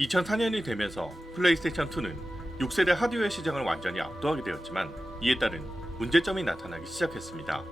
2004년이 되면서 플레이스테이션 2는 6세대 하드웨어 시장을 완전히 압도하게 되었지만 이에 따른 문제점이 나타나기 시작했습니다.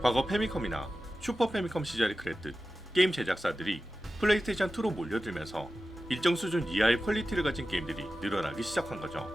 과거 페미컴이나 슈퍼 페미컴 시절에 그랬듯 게임 제작사들이 플레이스테이션 2로 몰려들면서 일정 수준 이하의 퀄리티를 가진 게임들이 늘어나기 시작한 거죠.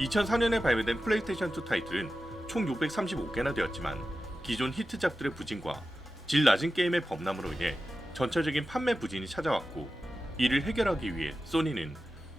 2004년에 발매된 플레이스테이션 2 타이틀은 총 635개나 되었지만 기존 히트작들의 부진과 질 낮은 게임의 범람으로 인해 전체적인 판매 부진이 찾아왔고 이를 해결하기 위해 소니는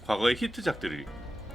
과거의 히트작들을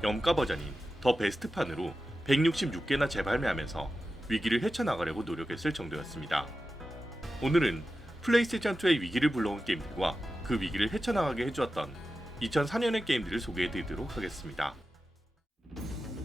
염가 버전인 더 베스트판으로 166개나 재발매하면서 위기를 헤쳐나가려고 노력했을 정도였습니다. 오늘은 플레이스테이션 2의 위기를 불러온 게임들과 그 위기를 헤쳐나가게 해주었던 2004년의 게임들을 소개해드리도록 하겠습니다.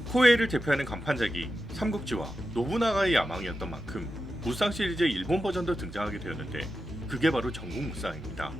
코에이를 대표하는 간판작이 삼국지와 노부나가의 야망이었던 만큼 무쌍 시리즈의 일본 버전도 등장하게 되었는데 그게 바로 전국 무쌍입니다.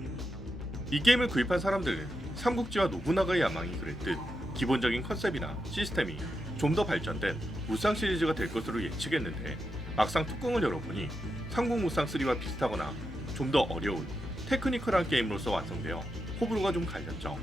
이 게임을 구입한 사람들은 삼국지와 노부나가의 야망이 그랬듯 기본적인 컨셉이나 시스템이 좀 더 발전된 무쌍 시리즈가 될 것으로 예측했는데 막상 뚜껑을 열어보니 삼국 무쌍 3와 비슷하거나 좀 더 어려운 테크니컬한 게임으로서 완성되어 호불호가 좀 갈렸죠.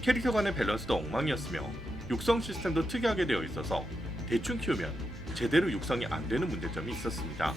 캐릭터 간의 밸런스도 엉망이었으며 육성 시스템도 특이하게 되어 있어서 대충 키우면 제대로 육성이 안 되는 문제점이 있었습니다.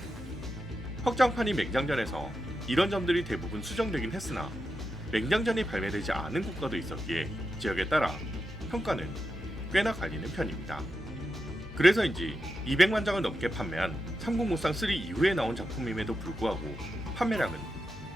확장판이 맹장전에서 이런 점들이 대부분 수정되긴 했으나 맹장전이 발매되지 않은 국가도 있었기에 지역에 따라 평가는 꽤나 갈리는 편입니다. 그래서인지 200만 장을 넘게 판매한 삼국무쌍 3 이후에 나온 작품임에도 불구하고 판매량은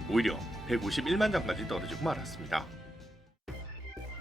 오히려 151만 장까지 떨어지고 말았습니다.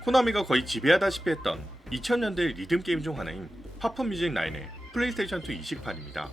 코나미가 거의 지배하다시피 했던 2000년대 리듬 게임 중 하나인 파프 뮤직 9의 플레이스테이션 2 이식판입니다.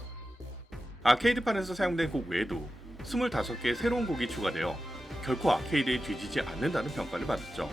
아케이드판에서 사용된 곡 외에도 25개의 새로운 곡이 추가되어 결코 아케이드에 뒤지지 않는다는 평가를 받았죠.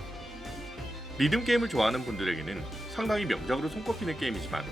리듬 게임을 좋아하는 분들에게는 상당히 명작으로 손꼽히는 게임이지만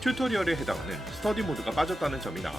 튜토리얼에 해당하는 스터디 모드가 빠졌다는 점이나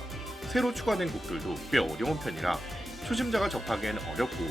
새로 추가된 곡들도 꽤 어려운 편이라 초심자가 접하기에는 어렵고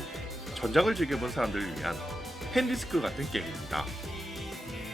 전작을 즐겨본 사람들을 위한 팬디스크 같은 게임입니다.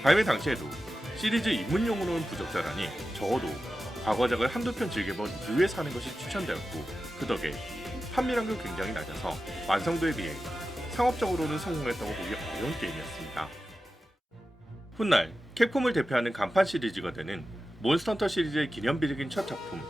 발매 당시에도 시리즈 입문용으로는 부적절하니 적어도 과거작을 한두 편 즐겨본 이후에 사는 것이 추천되었고 그 덕에 판매량도 굉장히 낮아서 완성도에 비해 상업적으로는 성공했다고 보기 어려운 게임이었습니다. 훗날 캡콤을 대표하는 간판 시리즈가 되는 몬스터헌터 시리즈의 기념비적인 첫 작품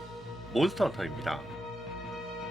몬스터헌터입니다.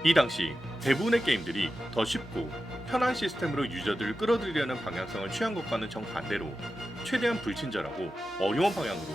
이 당시 대부분의 게임들이 더 쉽고 편한 시스템으로 유저들을 끌어들이려는 방향성을 취한 것과는 정반대로 최대한 불친절하고 어려운 방향으로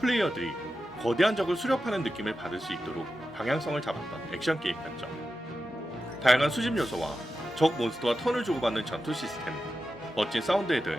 플레이어들이 거대한 적을 수렵하는 느낌을 받을 수 있도록 방향성을 잡았던 액션 게임이었죠. 다양한 수집 요소와 적 몬스터와 턴을 주고받는 전투 시스템, 멋진 사운드에 더해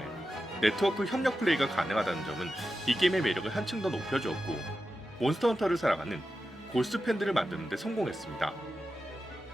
네트워크 협력 플레이가 가능하다는 점은 이 게임의 매력을 한층 더 높여주었고 몬스터 헌터를 살아가는 고스트 팬들을 만드는 데 성공했습니다.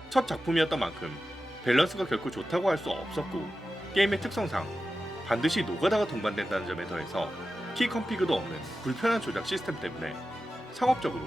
첫 작품이었던 만큼 밸런스가 결코 좋다고 할 수 없었고 게임의 특성상 반드시 노가다가 동반된다는 점에 더해서 키 컴피그도 없는 불편한 조작 시스템 때문에 상업적으로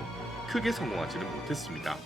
크게 성공하지는 못했습니다.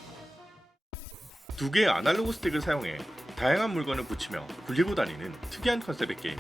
두 개의 아날로그 스틱을 사용해 다양한 물건을 붙이며 굴리고 다니는 특이한 컨셉의 게임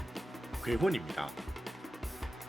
괴본입니다.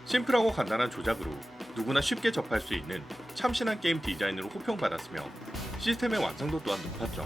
심플하고 간단한 조작으로 누구나 쉽게 접할 수 있는 참신한 게임 디자인으로 호평받았으며 시스템의 완성도 또한 높았죠.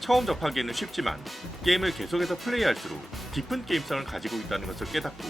처음 접하기에는 쉽지만 게임을 계속해서 플레이할수록 깊은 게임성을 가지고 있다는 것을 깨닫고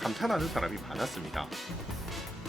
감탄하는 사람이 많았습니다.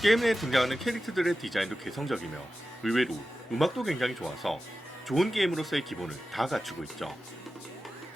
게임 내에 등장하는 캐릭터들의 디자인도 개성적이며 의외로 음악도 굉장히 좋아서 좋은 게임으로서의 기본을 다 갖추고 있죠.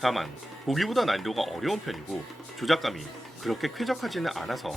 다만 보기보다 난이도가 어려운 편이고 조작감이 그렇게 쾌적하지는 않아서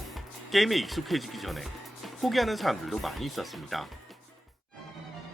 게임에 익숙해지기 전에 포기하는 사람들도 많이 있었습니다.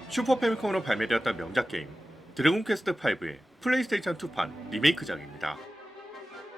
슈퍼 패미컴으로 발매되었던 명작 게임 드래곤 퀘스트 5의 플레이스테이션 2판 리메이크작입니다.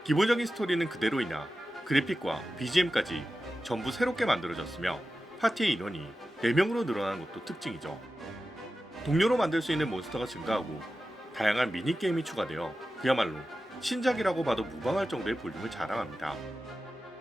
기본적인 스토리는 그대로이나 그래픽과 BGM까지 전부 새롭게 만들어졌으며 파티의 인원이 4명으로 늘어나는 것도 특징이죠. 동료로 만들 수 있는 몬스터가 증가하고 다양한 미니게임이 추가되어 그야말로 신작이라고 봐도 무방할 정도의 볼륨을 자랑합니다.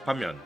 반면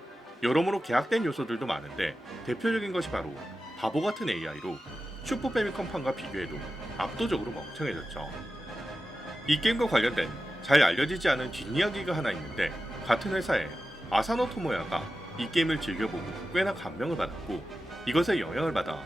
여러모로 계약된 요소들도 많은데 대표적인 것이 바로 바보 같은 AI로 슈퍼 패미컴판과 비교해도 압도적으로 멍청해졌죠. 이 게임과 관련된 잘 알려지지 않은 뒷이야기가 하나 있는데 같은 회사의 아사노 토모야가 이 게임을 즐겨보고 꽤나 감명을 받았고 이것에 영향을 받아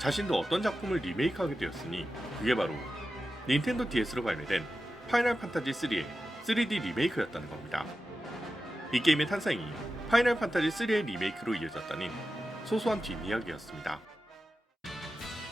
자신도 어떤 작품을 리메이크하게 되었으니 그게 바로 닌텐도 DS로 발매된 파이널 판타지 3의 3D 리메이크였다는 겁니다. 이 게임의 탄생이 파이널 판타지 3의 리메이크로 이어졌다는 소소한 뒷이야기였습니다.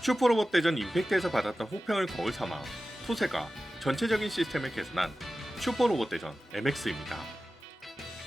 슈퍼로봇 대전 임팩트에서 받았던 호평을 거울 삼아 토세가 전체적인 시스템을 개선한 슈퍼로봇 대전 MX입니다.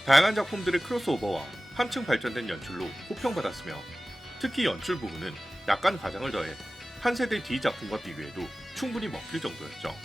다양한 작품들의 크로스오버와 한층 발전된 연출로 호평받았으며 특히 연출 부분은 약간 과장을 더해 한 세대 뒤 작품과 비교해도 충분히 먹힐 정도였죠.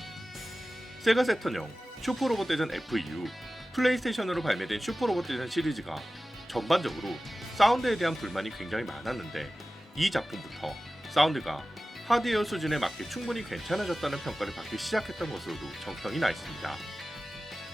세가 세턴용 슈퍼로봇 대전 F 이후 플레이스테이션으로 발매된 슈퍼로봇 대전 시리즈가 전반적으로 사운드에 대한 불만이 굉장히 많았는데 이 작품부터 사운드가 하드웨어 수준에 맞게 충분히 괜찮아졌다는 평가를 받기 시작했던 것으로도 정평이 나 있습니다.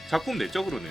작품 내적으로는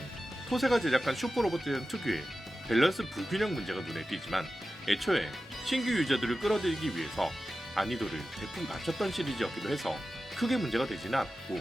토세가 제작한 슈퍼로봇 대전 특유의 밸런스 불균형 문제가 눈에 띄지만 애초에 신규 유저들을 끌어들이기 위해서 난이도를 대폭 낮췄던 시리즈였기도 해서 크게 문제가 되지는 않았고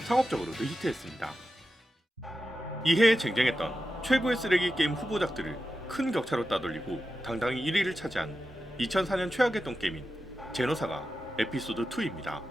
상업적으로도 히트했습니다. 이해에 쟁쟁했던 최고의 쓰레기 게임 후보작들을 큰 격차로 따돌리고 당당히 1위를 차지한 2004년 최악의 똥 게임인 제노사가 에피소드 2입니다.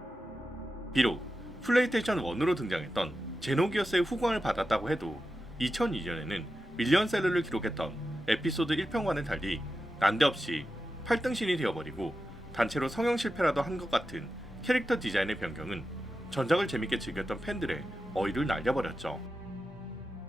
비록 플레이스테이션 1으로 등장했던 제노기어스의 후광을 받았다고 해도 2002년에는 밀리언셀러를 기록했던 에피소드 1편과는 달리 난데없이 8등신이 되어버리고 단체로 성형 실패라도 한 것 같은 캐릭터 디자인의 변경은 전작을 재밌게 즐겼던 팬들의 어이를 날려버렸죠.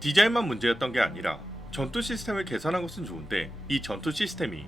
디자인만 문제였던 게 아니라 전투 시스템을 개선한 것은 좋은데 이 전투 시스템이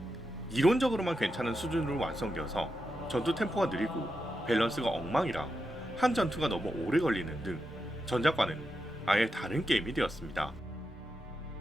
이론적으로만 괜찮은 수준으로 완성되어서 전투 템포가 느리고 밸런스가 엉망이라 한 전투가 너무 오래 걸리는 등 전작과는 아예 다른 게임이 되었습니다.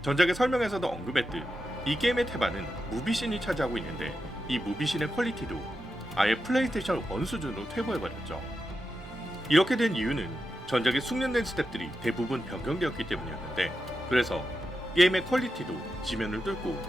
전작의 설명에서도 언급했듯 이 게임의 태반은 무비신이 차지하고 있는데 이 무비신의 퀄리티도 아예 플레이스테이션 1 수준으로 퇴보해버렸죠. 이렇게 된 이유는 전작의 숙련된 스텝들이 대부분 변경되었기 때문이었는데 그래서 게임의 퀄리티도 지면을 뚫고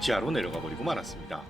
지하로 내려가 버리고 말았습니다.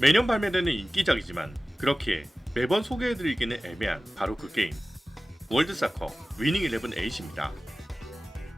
매년 발매되는 인기작이지만 그렇기에 매번 소개해드리기는 애매한 바로 그 게임 월드사커 위닝 11 8입니다.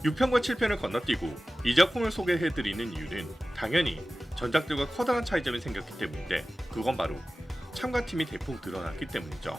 6편과 7편을 건너뛰고 이 작품을 소개해드리는 이유는 당연히 전작들과 커다란 차이점이 생겼기 때문인데 그건 바로 참가팀이 대폭 드러났기 때문이죠.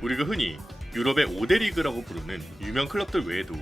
우리가 흔히 유럽의 5대 리그라고 부르는 유명 클럽들 외에도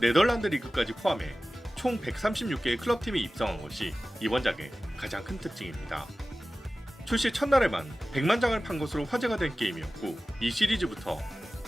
네덜란드 리그까지 포함해 총 136개의 클럽팀이 입성한 것이 이번 작의 가장 큰 특징입니다. 출시 첫날에만 100만 장을 판 것으로 화제가 된 게임이었고 이 시리즈부터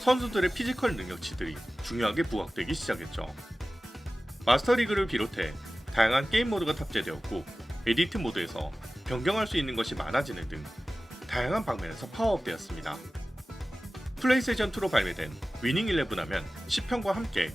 선수들의 피지컬 능력치들이 중요하게 부각되기 시작했죠. 마스터 리그를 비롯해 다양한 게임 모드가 탑재되었고 에디트 모드에서 변경할 수 있는 것이 많아지는 등 다양한 방면에서 파워업되었습니다. 플레이스테이션 2로 발매된 위닝 11 하면 10편과 함께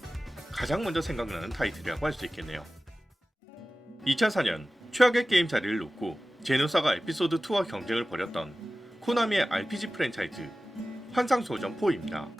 가장 먼저 생각나는 타이틀이라고 할 수 있겠네요. 2004년 최악의 게임 자리를 놓고 제노사가 에피소드 2와 경쟁을 벌였던 코나미의 RPG 프랜차이즈 환상소전 4입니다.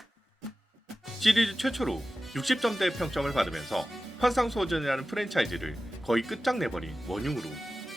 시리즈 최초로 60점대의 평점을 받으면서 환상소전이라는 프랜차이즈를 거의 끝장내버린 원흉으로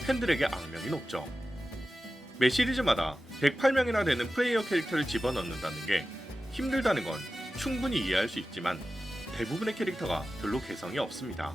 팬들에게 악명이 높죠. 매 시리즈마다 108명이나 되는 플레이어 캐릭터를 집어넣는다는 게 힘들다는 건 충분히 이해할 수 있지만 대부분의 캐릭터가 별로 개성이 없습니다.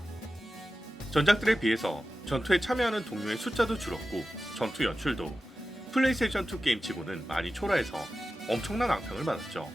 전작들에 비해서 전투에 참여하는 동료의 숫자도 줄었고 전투 연출도 플레이스테이션 2 게임치고는 많이 초라해서 엄청난 악평을 받았죠.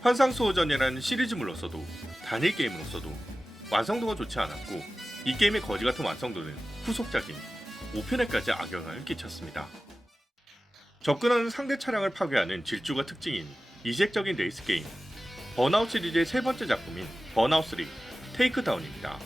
환상수호전이라는 시리즈물로서도 단일 게임으로서도 완성도가 좋지 않았고 이 게임의 거지 같은 완성도는 후속작인 5편에까지 악영향을 끼쳤습니다. 접근하는 상대 차량을 파괴하는 질주가 특징인 이색적인 레이스 게임 번아웃 시리즈의 세 번째 작품인 번아웃 3 테이크다운입니다.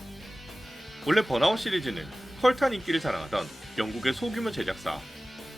원래 번아웃 시리즈는 컬트한 인기를 자랑하던 영국의 소규모 제작사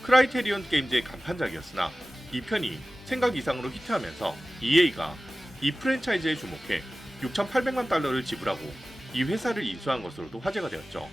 크라이테리온 게임즈의 간판작이었으나 이 편이 생각 이상으로 히트하면서 EA가 이 프랜차이즈에 주목해 6,800만 달러를 지불하고 이 회사를 인수한 것으로도 화제가 되었죠.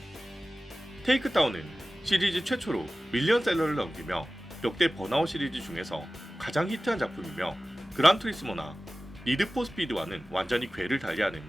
테이크다운은 시리즈 최초로 밀리언셀러를 넘기며 역대 번아웃 시리즈 중에서 가장 히트한 작품이며 그란 투리스모나 리드포 스피드와는 완전히 궤를 달리하는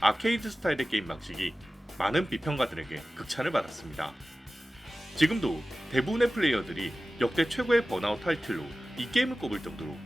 아케이드 스타일의 게임 방식이 많은 비평가들에게 극찬을 받았습니다. 지금도 대부분의 플레이어들이 역대 최고의 번아웃 타이틀로 이 게임을 꼽을 정도로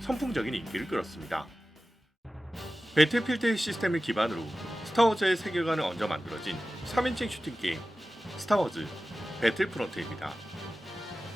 선풍적인 인기를 끌었습니다. 배틀필드의 시스템을 기반으로 스타워즈의 세계관을 얹어 만들어진 3인칭 슈팅 게임 스타워즈 배틀프론트입니다.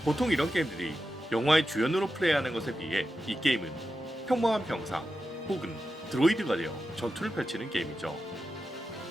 보통 이런 게임들이 영화의 주연으로 플레이하는 것에 비해 이 게임은 평범한 병사 혹은 드로이드가 되어 전투를 펼치는 게임이죠.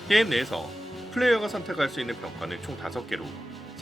게임 내에서 플레이어가 선택할 수 있는 병과는 총 5개로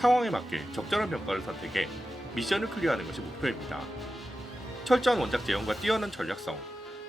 상황에 맞게 적절한 병과를 선택해 미션을 클리어하는 것이 목표입니다. 철저한 원작 재현과 뛰어난 전략성,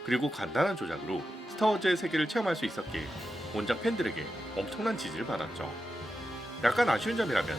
그리고 간단한 조작으로 스타워즈의 세계를 체험할 수 있었기에 원작 팬들에게 엄청난 지지를 받았죠. 약간 아쉬운 점이라면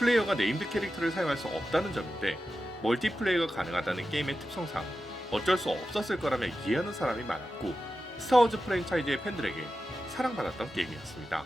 플레이어가 네임드 캐릭터를 사용할 수 없다는 점인데 멀티플레이가 가능하다는 게임의 특성상 어쩔 수 없었을 거라며 이해하는 사람이 많았고 스타워즈 프랜차이즈의 팬들에게 사랑받았던 게임이었습니다.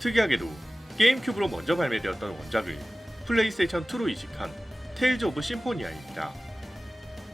특이하게도 게임 큐브로 먼저 발매되었던 원작을 플레이스테이션 2로 이식한 테일즈 오브 심포니아입니다.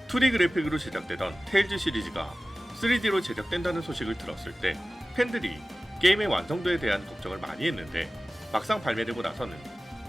2D 그래픽으로 제작되던 테일즈 시리즈가 3D로 제작된다는 소식을 들었을 때 팬들이 게임의 완성도에 대한 걱정을 많이 했는데 막상 발매되고 나서는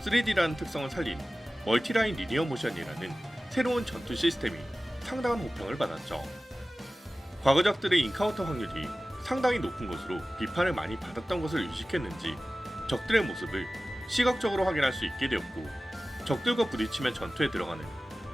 3D라는 특성을 살린 멀티라인 리니어 모션이라는 새로운 전투 시스템이 상당한 호평을 받았죠. 과거작들의 인카운터 확률이 상당히 높은 것으로 비판을 많이 받았던 것을 의식했는지 적들의 모습을 시각적으로 확인할 수 있게 되었고 적들과 부딪히면 전투에 들어가는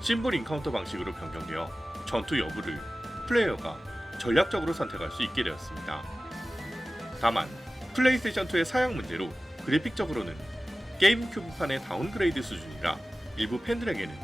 심볼 인카운터 방식으로 변경되어 전투 여부를 플레이어가 전략적으로 선택할 수 있게 되었습니다. 다만 플레이스테이션 2의 사양 문제로 그래픽적으로는 게임 큐브판의 다운그레이드 수준이라 일부 팬들에게는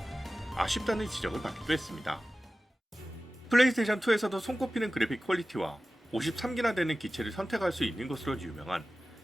아쉽다는 지적을 받기도 했습니다. 플레이스테이션 2에서도 손꼽히는 그래픽 퀄리티와 53기나 되는 기체를 선택할 수 있는 것으로 유명한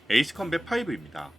에이스 컴뱃 5입니다.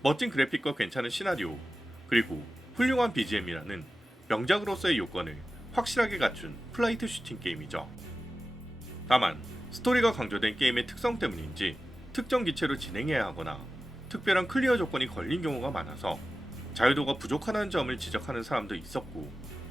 멋진 그래픽과 괜찮은 시나리오, 그리고 훌륭한 BGM이라는 명작으로서의 요건을 확실하게 갖춘 플라이트 슈팅 게임이죠. 다만 스토리가 강조된 게임의 특성 때문인지 특정 기체로 진행해야 하거나 특별한 클리어 조건이 걸린 경우가 많아서 자유도가 부족하다는 점을 지적하는 사람도 있었고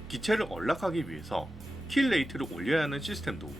기체를 언락하기 위해서 킬 레이트를 올려야 하는 시스템도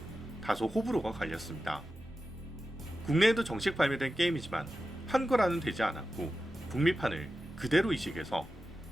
다소 호불호가 갈렸습니다. 국내에도 정식 발매된 게임이지만 한글화는 되지 않았고 북미판을 그대로 이식해서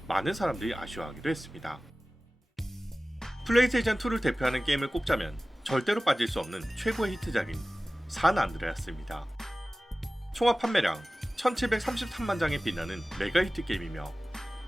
많은 사람들이 아쉬워하기도 했습니다. 플레이스테이션 2를 대표하는 게임을 꼽자면 절대로 빠질 수 없는 최고의 히트작인 산 안드레아스입니다. 총합 판매량 1733만 장에 빛나는 메가 히트 게임이며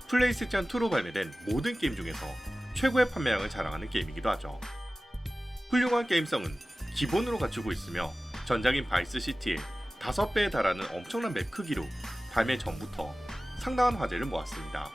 플레이스테이션 2로 발매된 모든 게임 중에서 최고의 판매량을 자랑하는 게임이기도 하죠. 훌륭한 게임성은 기본으로 갖추고 있으며 전작인 바이스 시티의 5배에 달하는 엄청난 맵 크기로 발매 전부터 상당한 화제를 모았습니다.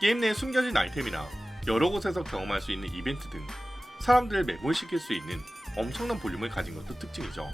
게임 내에 숨겨진 아이템이나 여러 곳에서 경험할 수 있는 이벤트 등 사람들을 매몰시킬 수 있는 엄청난 볼륨을 가진 것도 특징이죠.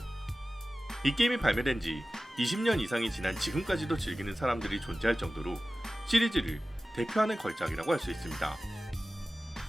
이 게임이 발매된 지 20년 이상이 지난 지금까지도 즐기는 사람들이 존재할 정도로 시리즈를 대표하는 걸작이라고 할 수 있습니다.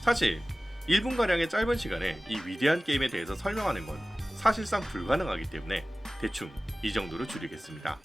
사실 1분가량의 짧은 시간에 이 위대한 게임에 대해서 설명하는 건 사실상 불가능하기 때문에 대충 이 정도로 줄이겠습니다.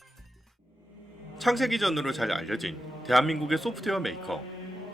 창세기 전으로 잘 알려진 대한민국의 소프트웨어 메이커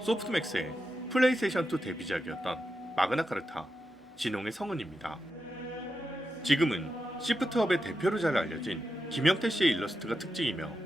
소프트맥스의 플레이스테이션 2 데뷔작이었던 마그나카르타 진홍의 성은입니다. 지금은 시프트업의 대표로 잘 알려진 김영태 씨의 일러스트가 특징이며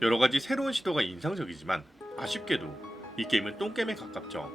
여러 가지 새로운 시도가 인상적이지만 아쉽게도 이 게임은 똥게임에 가깝죠.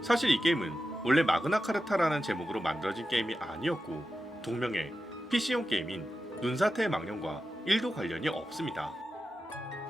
사실 이 게임은 원래 마그나카르타라는 제목으로 만들어진 게임이 아니었고 동명의 PC용 게임인 눈사태의 망령과 1도 관련이 없습니다.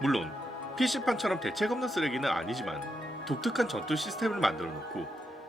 물론 PC판처럼 대책 없는 쓰레기는 아니지만 독특한 전투 시스템을 만들어 놓고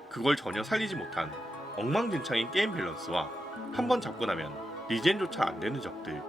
그걸 전혀 살리지 못한 엉망진창인 게임 밸런스와 한 번 잡고 나면 리젠조차 안 되는 적들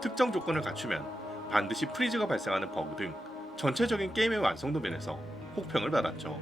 특정 조건을 갖추면 반드시 프리즈가 발생하는 버그 등 전체적인 게임의 완성도 면에서 혹평을 받았죠.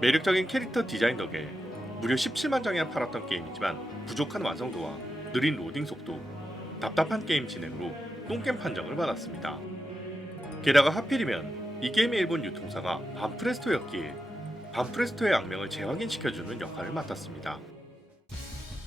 매력적인 캐릭터 디자인 덕에 무려 17만 장이나 팔았던 게임이지만 부족한 완성도와 느린 로딩 속도, 답답한 게임 진행으로 똥겜 판정을 받았습니다. 게다가 하필이면 이 게임의 일본 유통사가 반프레스토였기에 반프레스토의 악명을 재확인시켜주는 역할을 맡았습니다.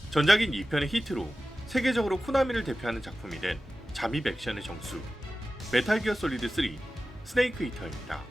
전작인 2편의 히트로 세계적으로 코나미를 대표하는 작품이 된 잠입 액션의 정수 메탈 기어 솔리드 3 스네이크 히터입니다.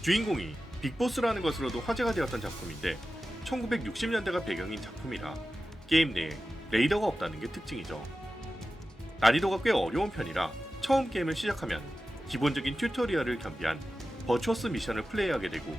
주인공이 빅보스라는 것으로도 화제가 되었던 작품인데 1960년대가 배경인 작품이라 게임 내에 레이더가 없다는 게 특징이죠. 난이도가 꽤 어려운 편이라 처음 게임을 시작하면 기본적인 튜토리얼을 겸비한 버추어스 미션을 플레이하게 되고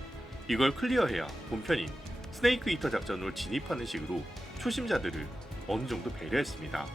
이걸 클리어해야 본편인 스네이크 이터 작전으로 진입하는 식으로 초심자들을 어느 정도 배려했습니다.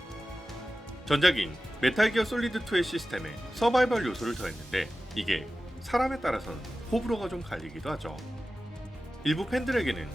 전작인 메탈 기어 솔리드 2의 시스템에 서바이벌 요소를 더했는데 이게 사람에 따라서는 호불호가 좀 갈리기도 하죠. 일부 팬들에게는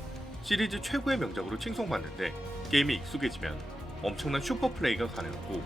시리즈 최고의 명작으로 칭송받는데 게임이 익숙해지면 엄청난 슈퍼 플레이가 가능하고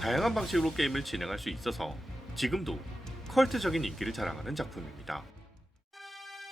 다양한 방식으로 게임을 진행할 수 있어서 지금도 컬트적인 인기를 자랑하는 작품입니다.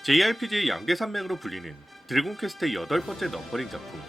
JRPG의 양대 산맥으로 불리는 드래곤 퀘스트의 여덟 번째 넘버링 작품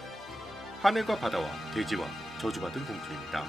하늘과 바다와 대지와 저주받은 공주입니다.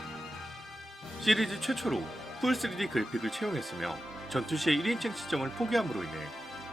시리즈 최초로 풀 3D 그래픽을 채용했으며 전투 시의 1인칭 시정을 포기함으로 인해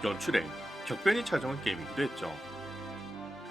연출에 격변이 찾아온 게임이기도 했죠.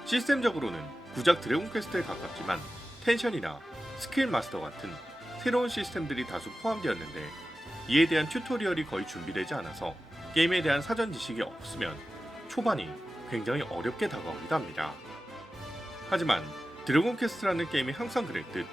시스템적으로는 구작 드래곤 퀘스트에 가깝지만 텐션이나 스킬 마스터 같은 새로운 시스템들이 다수 포함되었는데 이에 대한 튜토리얼이 거의 준비되지 않아서 게임에 대한 사전 지식이 없으면 초반이 굉장히 어렵게 다가오기도 합니다. 하지만 드래곤 퀘스트라는 게임이 항상 그랬듯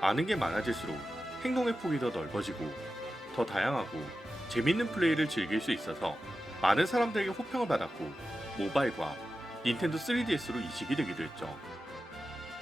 아는 게 많아질수록 행동의 폭이 더 넓어지고 더 다양하고 재밌는 플레이를 즐길 수 있어서 많은 사람들에게 호평을 받았고 모바일과 닌텐도 3DS로 이식이 되기도 했죠.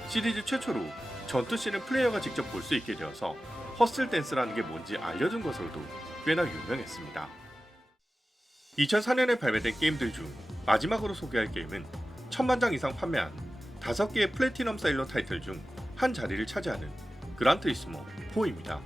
시리즈 최초로 전투 씬을 플레이어가 직접 볼 수 있게 되어서 허슬 댄스라는 게 뭔지 알려준 것으로도 꽤나 유명했습니다. 2004년에 발매된 게임들 중 마지막으로 소개할 게임은 천만 장 이상 판매한 5개의 플래티넘 사일러 타이틀 중 한 자리를 차지하는 그란트리스모 4입니다.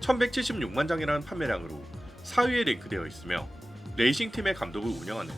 1176만 장이라는 판매량으로 4위에 랭크되어 있으며 레이싱 팀의 감독을 운영하는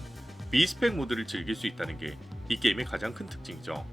비스펙 모드를 즐길 수 있다는 게 이 게임의 가장 큰 특징이죠.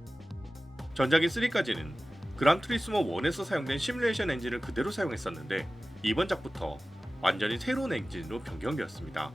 전작인 3까지는 그란투리스모 1에서 사용된 시뮬레이션 엔진을 그대로 사용했었는데 이번 작부터 완전히 새로운 엔진으로 변경되었습니다.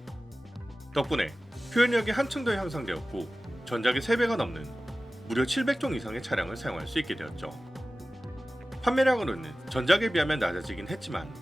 덕분에 표현력이 한층 더 향상되었고 전작의 3배가 넘는 무려 700종 이상의 차량을 사용할 수 있게 되었죠. 판매량으로는 전작에 비하면 낮아지긴 했지만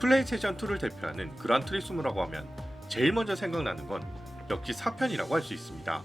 플레이스테이션 2를 대표하는 그란투리스모라고 하면 제일 먼저 생각나는 건 역시 4편이라고 할 수 있습니다.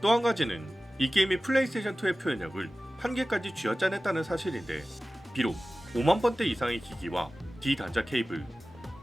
또 한 가지는 이 게임이 플레이스테이션 2의 표현력을 한 개까지 쥐어짜냈다는 사실인데 비록 5만 번대 이상의 기기와 D 단자 케이블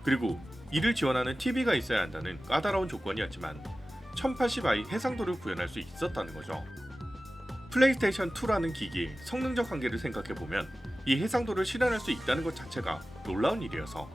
그리고 이를 지원하는 TV가 있어야 한다는 까다로운 조건이었지만 1080i 해상도를 구현할 수 있었다는 거죠. 플레이스테이션 2라는 기기의 성능적 한계를 생각해 보면 이 해상도를 실현할 수 있다는 것 자체가 놀라운 일이어서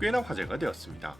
꽤나 화제가 되었습니다.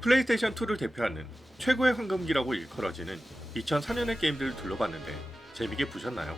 플레이스테이션 2를 대표하는 최고의 황금기라고 일컬어지는 2004년의 게임들을 둘러봤는데 재밌게 보셨나요?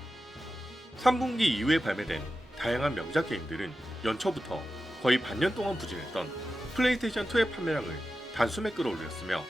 3분기 이후에 발매된 다양한 명작 게임들은 연초부터 거의 반년 동안 부진했던 플레이스테이션 2의 판매량을 단숨에 끌어올렸으며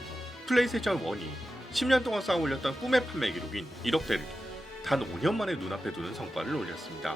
플레이스테이션 1이 10년 동안 쌓아 올렸던 꿈의 판매 기록인 1억대를 단 5년 만에 눈앞에 두는 성과를 올렸습니다.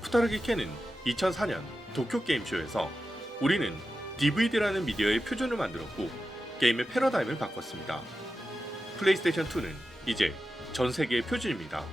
쿠타르기 캔은 2004년 도쿄 게임쇼에서 우리는 DVD라는 미디어의 표준을 만들었고 게임의 패러다임을 바꿨습니다. 플레이스테이션 2는 이제 전 세계의 표준입니다.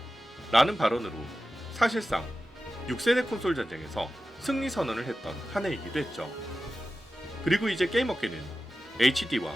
라는 발언으로 사실상 6세대 콘솔 전쟁에서 승리 선언을 했던 한 해이기도 했죠. 그리고 이제 게임 업계는 HD와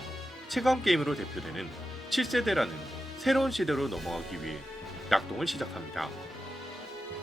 체감 게임으로 대표되는 7세대라는 새로운 시대로 넘어가기 위해 낙동을 시작합니다.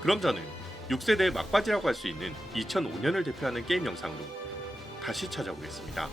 그럼 저는 6세대의 막바지라고 할 수 있는 2005년을 대표하는 게임 영상으로 다시 찾아오겠습니다.